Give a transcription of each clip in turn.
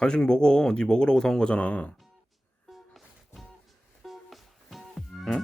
간식 먹어. 네 먹으라고 사온 거잖아. 응?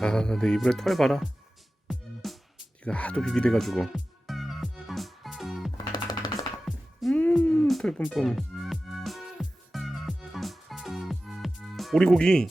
아, 내 이불에 털 봐라. 네가 하도 비비돼가지고. 음, 털 뿜뿜. 오리고기.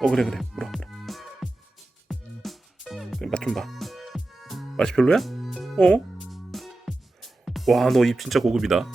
어 그래 그래 물어 물어. 맛좀 봐. 맛이 별로야? 어? 와, 너 입 진짜 고급이다.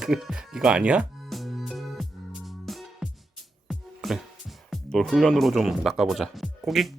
그, 이거 아니야? 그래. 널 훈련으로 좀 낚아보자. 고기?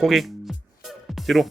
고기? 뒤로.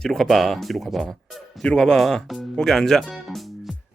뒤로 가봐. 뒤로 가봐. 뒤로 가봐. 거기 앉아.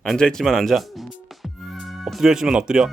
앉아있지만 앉아. 엎드려있지만 엎드려.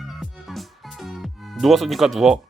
누웠으니까 누워.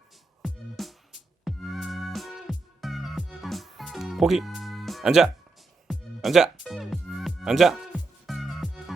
거기 앉아. 앉아. 앉아.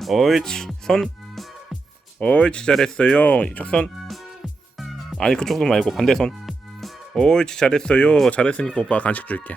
옳지. 손. 옳지 잘했어요. 이쪽 손. 아니 그쪽 손 말고 반대 손. 옳지 잘했어요. 잘했으니까 오빠 간식 줄게.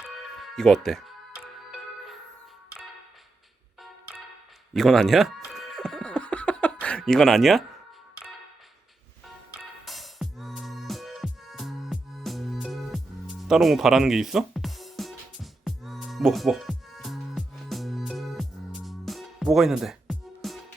이거 어때? 이건 아니야? 이건 아니야? 따로 뭐 바라는 게 있어? 뭐, 뭐? 뭐가 있는데?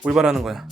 뭘 바라는 거야?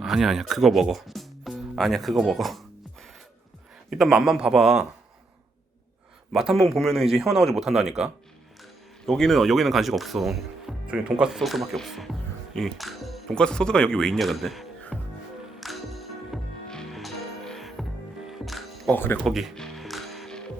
아니야, 아니야. 그거 먹어. 아니야, 그거 먹어. 일단 맛만 봐봐. 맛 한 번 보면은 이제 헤어나오지 못한다니까. 여기는 여기는 간식 없어. 저기 돈가스 소스밖에 없어. 이 돈가스 소스가 여기 왜 있냐 근데? 어 그래 거기.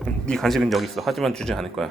응, 네 간식은 여기 있어. 하지만 주지 않을 거야.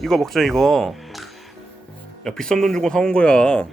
이거 먹자 이거. 야 비싼 돈 주고 사온 거야.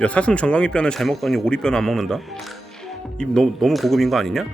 야 사슴 정강이 뼈는 잘 먹더니 오리 뼈는 안 먹는다. 입 너무 너무 고급인 거 아니냐? 야,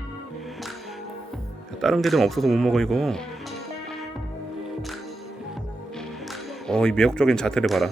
다른 게든 없어서 못 먹어 이거. 어 이 매혹적인 자태를 봐라.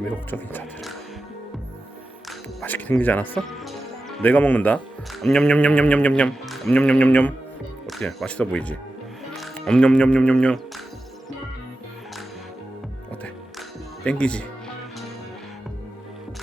매혹적인 봐. 맛있게 생기지 않았어? 내가 먹는다. 엄냠냠냠냠냠냠냠. 엄냠냠냠냠. 어때? 맛있어 보이지? 엄냠냠냠냠냠. 어때? 땡기지?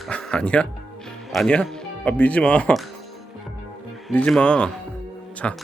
아, 아니야? 아니야? 아 미지 마. 미지 마. 자.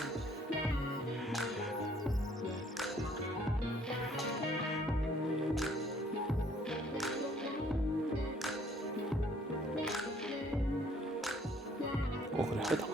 그래. 핥아봐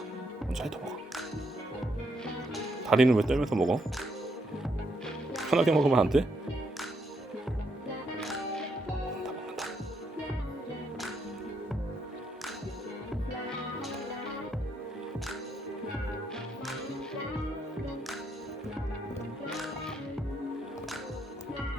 먼저 핥아먹어 다리는 왜 떨면서 먹어? 편하게 먹으면 안 돼? 먹는다 먹는다.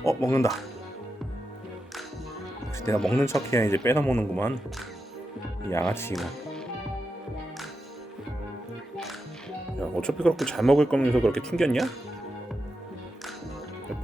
어 먹는다. 역시 내가 먹는 척해야 이제 빼다 먹는구만. 이 양아치 이거 야, 어차피 그렇게 잘 먹을 거면서 그렇게 튕겼냐? 야,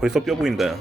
벌써 뼈 보인다. 야,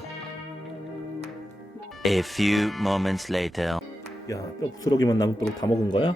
A few moments later. 뼈 부스러기만 남도록 다 먹은 거야?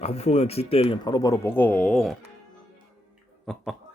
앞으로 그냥 줄때 그냥 바로바로 먹어.